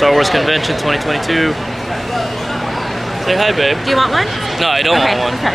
Star Wars Convention 2022. Say hi, babe. Do you want one? No, I don't okay. want one. Okay.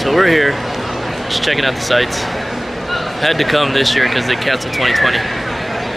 So we're here, just checking out the sights. Had to come this year because they canceled 2020.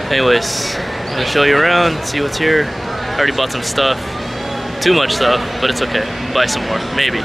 Anyways, I'm gonna show you around, see what's here. I already bought some stuff. Too much stuff, but it's okay. Buy some more, maybe.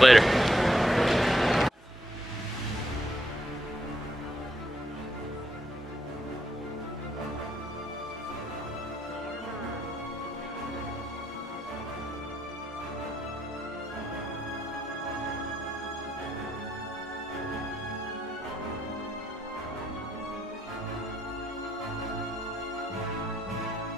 Later.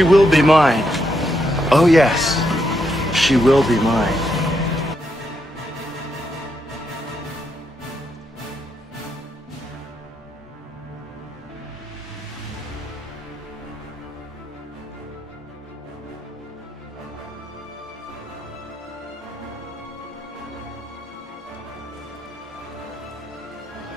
She will be mine. Oh, yes. She will be mine.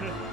Yeah.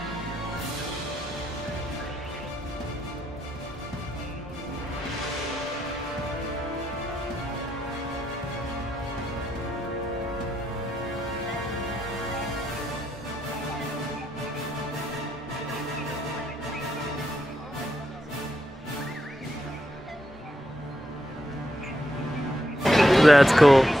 That's cool.